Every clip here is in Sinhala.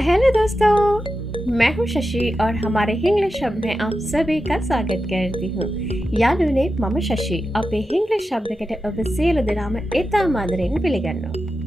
हेलो दोस्तों मैं हूं शशि और हमारे इंग्लिश शब्द में आप सभी का स्वागत करती हूँ යාළුවනේ මම ශශි අපේ හිංගලි ශබ්දකට ඔබ සියලු දෙනාම එතා මාදරෙන් පිළිගන්නවා.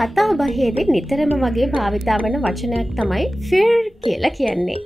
කතා බහේදි නිතරම වගේ භාවිතාවන වචනයක් තමයි ෆිර් කියල කියන්නේ.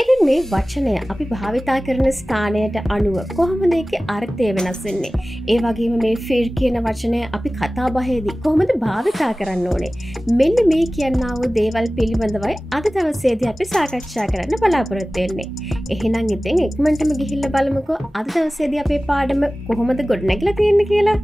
එති මේ වචනය අපි භාවිතා කරන ස්ථානයට අනුව කොහොමද එක අර්ථය වෙනස් වෙන්නේ. ඒ වගේම මේ ෆිර් කියන වචනය අපි කතා බහේදී කොහොමද භාවිතා කරන්න ඕනේ. මෙන්න මේ කියන්නාව දේවල් පිළිබඳවයි අද දවසේද අපි සාකච්ඡා කරන්න බලාපොරොත්වෙන්නේ. එහෙනම් ඉතින් එක්මටම ගිහිල්ල බලමුකෝ අද දවසේද අපේ පාඩම කොහොමද ගොඩනැගල තියෙන්න කියලා.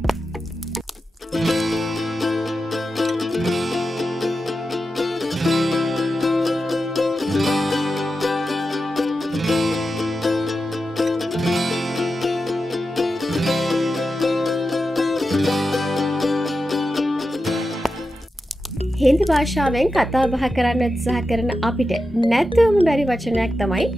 භාෂාවෙන් කතා බහ කරන්න උත්සාහ කරන අපිට නැත්තවම බැරි වචනයක් තමයි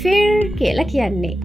ෆිර් කියලා කියන්නේ.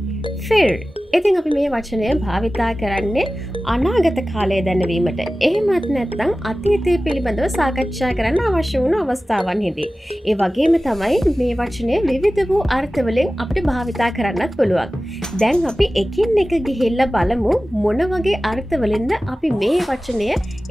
ෆිර් ඉතින් අපි මේ වචනය භාවිතා කරන්නේ අනාගත කාලය දැනවීමට එහෙමත් නැත්නම් අතීතය පිළිබඳව සාකච්ඡා කරන්න අවශ්‍ය වුණු අවස්ථාවන් හිදී. ඒ වගේම තමයි මේ වචනය විවිධ වූ අර්ථවලින් අපට භාවිතා කරන්නත් පුළුවන්. දැන් අපි එකින් එක ගිහිල්ල බලමු මොන වගේ අර්ථවලින්ද අපි මේ වචනය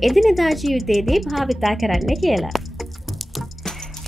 එදිනදා ජීවිතයේදී භාවිතා කරන්න කියලා.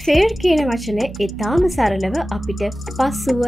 ෆෙර් කියන වචනය ඉතාම සරලව අපිට පස්සුව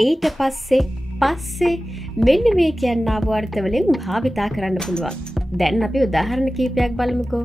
ඊට පස්සේ පස්සේ මෙන්න මේ කියන්න අවර්ථවලින් භාවිතා කරන්න පුළුවන්. දැන් අපි උදාහරණ කීපයක් බලමුකෝ.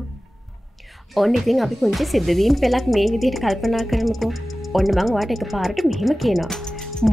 ඔන්න ඉතින් අපි පුංචි සිද්ධවීම් පෙලක් මේ විදිහට කල්පනා කරමකෝ. ඔන්න මං වාට එක පාරට මෙහෙම කියනවා.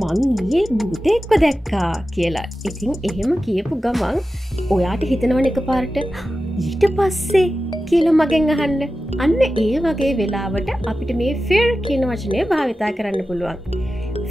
මංගේ බුතෙක්ව දැක්කා කියලා. ඉතින් එහෙම කියපු ගමන් ඔයාට හිතනවන එක පාරට ඊට පස්සේ කියල මගෙන් අහන්න. අන්න ඒ වගේ වෙලාවට අපිට මේ ෆෙර් කියන වචනය භාවිතා කරන්න පුළුවන්.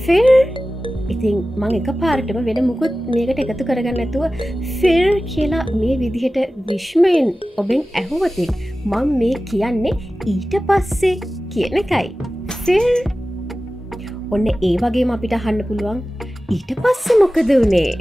ෆෙර් ඉතින් මං එක පාරටම වෙන මුකුත් මේකට එකතු කරගන්න ඇතුව ෆෙර් කියලා මේ විදිහට විශ්මයෙන් ඔබෙන් ඇහුවතින් මං මේ කියන්නේ ඊට පස්සේ කියන එකයි. ෆෙර් ඔන්න ඒ වගේම අපිට අහන්න පුළුවන්. ඊට පස්සේ මොකද වනේ?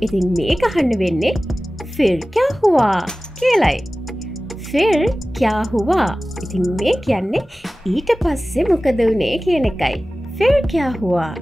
ඉතින් මේක අහන්න වෙන්නේ ෆෙර්කැහුවා කියලයි. ෆෙර් කයාහුවා ඉතින් මේ කියන්නේ ඊට පස්සේ මොකද වනේ කියන එකයි. ෆෙර් කයාහුවා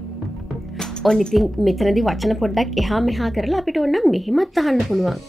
ඔන්න ඉතින් මෙතනදි වචන පොඩ්ඩක් එහා මෙහා කරලා අපිට ඔන්නම් මෙහෙමත් අහන්න පුළුවන්.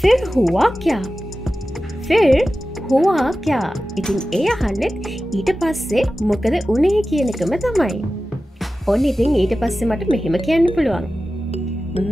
ෆෙර් හවා කයා ෆෙර් හවා කයා ඉතින් ඒ අහන්නෙත් ඊට පස්සේ මොකද උනේ කියනකම තමයි. ඔන්න ඉතින් ඊට පස්සේ මට මෙහෙම කියන්න පුළුවන්.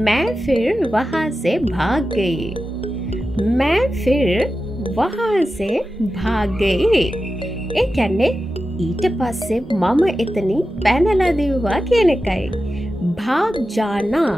මෑෆිර් වහන්සේ භාග්‍යයේ. මෑෆිර් වහන්සේ භාග්‍යයේ. ඒ කැන්නේ ඊට පස්සේ මම එතනින් පැනලදිව්වා කියන එකයි. භාග්ජානා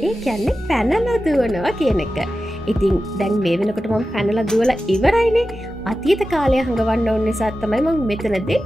ඒ කැන්නේ පැනලදුවනවා කියන එක ඉතින් දැන් මේ වෙනකොට මම පැනල දුවල ඉවරයිනේ අතීත කාලය හඟවන්න ඔන්න සත්තමයි මං මෙතනදේ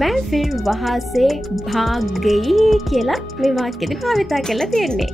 මැෆිල් වහසේ භාග්ගයි කියලා මේ වාක්‍යෙද භාවිතා කරලා තියෙන්නේ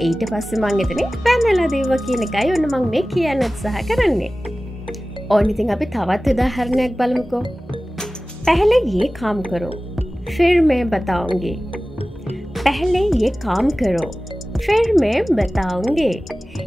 ඊට පස්ස මං එතන පැනල දේව කියන එකයි ඔන්න මං මේ කියන්න උත්සාහ කරන්නේ ඕනිතින් අපි තවත් උදාහරණයක් බලමුකෝ पहले ये काम करो फिर मैं बताऊंगी पहले ये काम करो फिर मैं बताऊंगे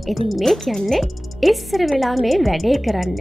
ඉතින් මේ කියන්නේ ඉස්සර වෙලා මේ වැඩේ කරන්න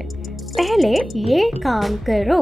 पहले ये काम करो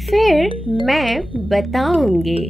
फिर मैं बताऊंगी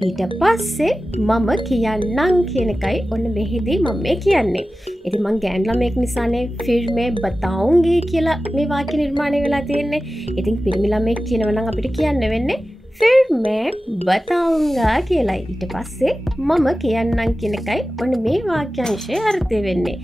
ඊට පස්සේ මම කියන්නම් කියනකයි ඔන්න මෙහිදී මම මේ කියන්නේ ඉති මං ගෑන්ලමෙක් නිසානේ ෆිල්මේ බතවුන්ගේ කියලා මේ වාක්‍ය නිර්මාණය වෙලා තියෙන්නේ ඉතින් පිරිමිලමෙක් කියනවනම් අපිට කියන්න වෙන්නේ ෆිල්මේ බතවුන්ගා කියලා. ඊට පස්සේ මම කියන්නම් කියනකයි ඔන්න මේ වාක්‍යංශය අර්ථය වෙන්නේ.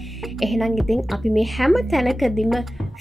එහෙනම් ඉතින් අපි මේ හැම තැනකදිම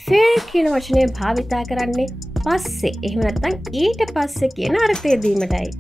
ෆෙල් කියන වචනය භාවිතා කරන්නේ පස්සේ. එහෙමනත්තං ඊට පස්සේ කියන අර්ථයදීමටයි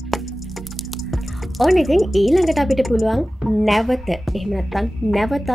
ඕන ඉතින් ඊළඟට අපිට පුළුවන් නැවත. එහෙමනත්තං නැවතත්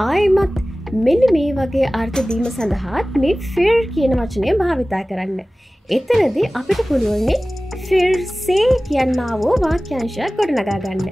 ආයමත් මෙන්න මේ වගේ අර්ථදීම සඳහාත් මේ ෆිර් කියන වචනය භාවිතා කරන්න. එතනද අපිට පුළුවන්නේ ෆිර්සේ කියන්නාවෝ වාක්‍යංශයක් ගොඩනගා ගන්න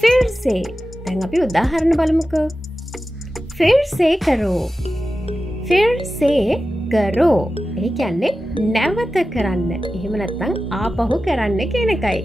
ෆිර්සේ තැන් අපි උදාහරණ බලමුක. ෆිර්සේ කරෝ. ෆිර්සේ කරෝ. ඒ කියන්නේ නැවත කරන්න. එහෙම නැත්තං ආපහු කරන්න කියන එකයි.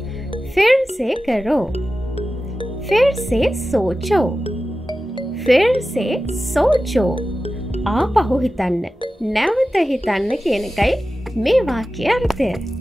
ෆිර්සේ කරෝ. ෆිර්සේ සෝචෝ. ෆිර්සේ සෝචෝ. ආපහු හිතන්න. නැවත හිතන්න කියන එකයි මේ වාක්‍ය අර්ථය.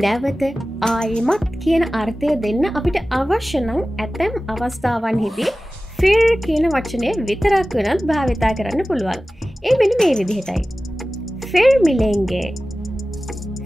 නැවත ආයමත් කියන අර්ථය දෙන්න අපිට අවශ්‍යනං ඇතැම් අවස්ථාවන් හිදී ෆිර් කියන වචනය විතරක් වනත් භාවිතා කරන්න පුළුවන්. ඒ මෙනි මේ විදිහටයි. ෆිර් මිලෙන්ගේ.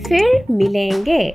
ෆිර් මිලේන්ගේ.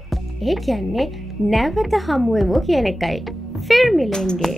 ඒ කියන්නේ නැවත හමුවමු කියන එකයි. ෆිර් මිලෙන්ගේ.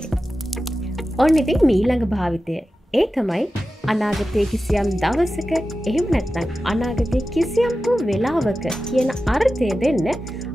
ඔන්න ඉතින් මීළඟ භාවිතය. ඒ තමයි අනාගතය කිසියම් දවසක එහෙම නැත්තං අනාගතය කිසියම් වූ වෙලාවක කියන අර්ථය දෙන්න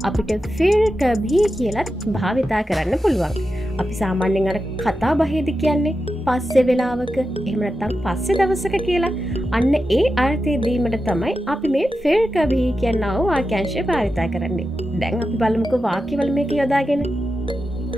අපිට ෆිල්කබී කියලත් භාවිතා කරන්න පුළුවන්. අපි සාමාන්‍යෙන් අර කතා බහිද කියන්නේ පස්සෙ වෙලාවක එහමනත්තම් පස්සෙ දවසක කියලා. අන්න ඒ අර්ථය දීමට තමයි අපි මේ ෆෙල්කබී කියන්නාව වාක්‍යංශය භාවිතා කරන්නේ. දැන් අපි බලමුක වාකිවල මේක යොදාගෙන.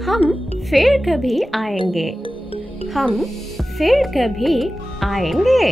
හම් ෆෙල්කබී ආයන්ගේ. හම් ෆිල් කබි ආයෙන්ගේ.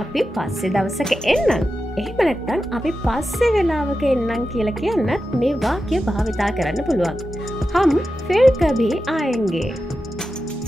අපි පස්සේ දවසක එන්නම්. එහෙමනැත්තන් අපි පස්සේ වෙලාවක එන්නම් කියල කියන්න මේ වාක්‍ය භාවිතා කරන්න පුළුවන්. හම් ෆිල් කබි ආයෙන්ගේ.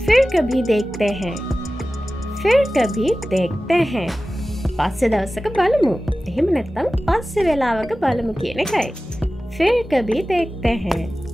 ෆිල් කබි දෙක්තේ හැ. ෆිල් කබි දෙක්තේ හැ. පස්සේ දවසක බලමු. එහෙම නැත්තම් පස්ස වෙලාවක බලමු කියන එකයි. ෆිල් කබි දෙක්තේ හැ.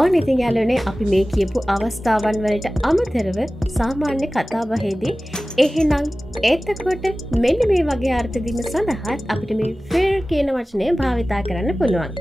ඕන ඉතින් යාලනේ අපි මේ කියපු අවස්ථාවන් වලට අමතරව සාමාන්‍ය කතාබහේදී එහෙනම් ඒතකොට මෙන්න මේ වගේ අර්ථදීම සඳහාත් අපිට මේ ෆිල් කියන වචනය භාවිතා කරන්න පුළුවන්.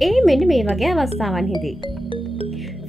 ඒ මෙන්න මේ වගේ අවස්ථාවන් හිදී.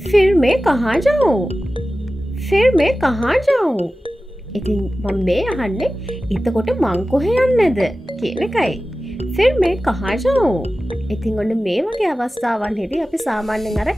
ෆිර් මේ කහා ජාවෝ. ෆිර් මේ කහා ජාවෝ. ඉතින් මම මේ අහන්නේ එතකොට මං කොහෙ යන්නද කියන එකයි. ෆිර් මේ කහා ජාවෝ. ඉතින් ඔන්න මේ වගේ අවස්ථාවන් හෙදී අපි සාමාන්‍යෙන් අර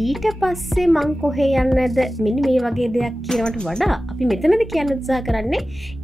ඊට පස්සේ මං කොහේ යන්නද? මිනි මේ වගේ දෙයක් කියනවට වඩා අපි මෙතනද කියන්න උත්සා කරන්නේ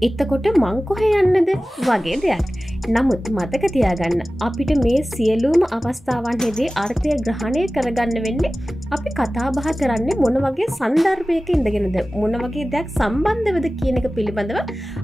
එත්තකොට මං කොහේ යන්නද වගේ දෙයක්. නමුත් මතක තියාගන්න අපිට මේ සියලූම අවස්ථාවන් හෙදී අර්ථය ග්‍රහණය කරගන්න වෙන්නේ අපි කතාබහ කරන්නේ මොන වගේ සන්දර්භයක ඉඳගෙනද? මොන වගේ දෙයක් සම්බන්ධවද කියන එක පිළිබඳව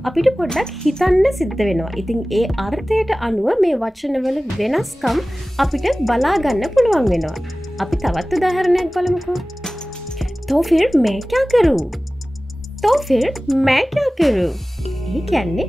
අපිට පොඩ්ඩක් හිතන්න සිද්ධ වෙනවා. ඉතින් ඒ අර්ථයට අනුව මේ වචනවල වෙනස්කම් අපිට බලාගන්න පුළුවන් වෙනවා. අපි තවත් උදාහරණයක් බලමුකෝ. තෝෆිර් මේකයා කරු. තෝෆිර් මෑකයා කරු. ඒ කියන්නේ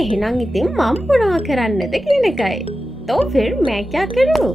එහෙනම් ඉතින් මම් මොනවා කරන්නද කියන එකයි. තෝෆිර් මෑකයා කරු.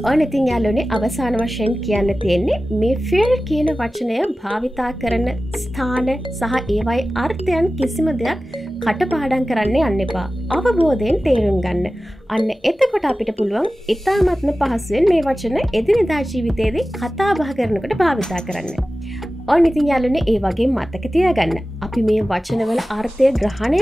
ඕන ඉතින් යාලුනේ අවසාන වශයෙන් කියන්න තියෙන්නේ මේ ෆිල් කියන වචනය භාවිතා කරන ස්ථාන සහ ඒවයි අර්ථයන් කිසිම දෙයක් කටපාඩන් කරන්න යන්න එපා. අවබෝධයෙන් තේරුම් ගන්න. අන්න එතකොට අපිට පුළුවන් ඉතාමත්ම පහසුවෙන් මේ වචන එදිනෙදා ජීවිතයේදී කතා බහ කරනකට භාවිතා කරන්න. ඔන්න ඉතින් යාලුන ඒ වගේ මතක තියගන්න. අපි මේ වචනවල අර්ථය ග්‍රහණය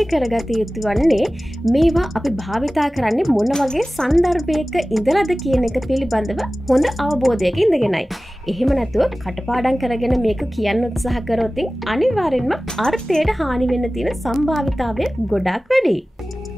කරගත යුතු වන්නේ මේවා අපි භාවිතා කරන්නේ මොන වගේ සන්දර්භයක ඉඳලද කියන එක පිළිබඳව හොඳ අවබෝධයක ඉඳගෙනයි. එහෙම නැතුව කටපාඩන් කරගෙන මේක කියන්න උත්සාහ කරෝතින් අනිවාරෙන්ම අර්ථයට හානිවෙන්න තියෙන සම්භාවිතාවය ගොඩක් වැඩි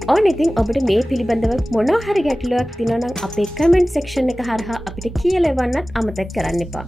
ඕන ඉතින් ඔබට මේ පිළිබඳව මොනොහරි ගැටලුවක් තිනනම් අපේ කමෙන්ට් සෙක්ෂන් එක හරහා අපිට කියලවන්නත් අමතක් කරන්න එපා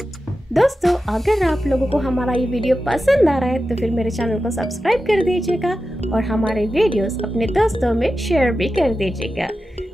दोस्तों अगर आप लोगों को हमारा ये वीडियो पसंद आ रहा है तो फिर मेरे चैनल को सब्सक्राइब कर दीजिएगा और हमारे वीडियोस अपने दोस्तों में शेयर भी कर दीजिएगा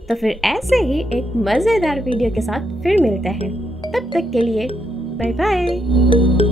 तो फिर ऐसे ही एक मज़ेदार वीडियो के साथ फिर मिलते हैं तब तक के लिए बाय बाय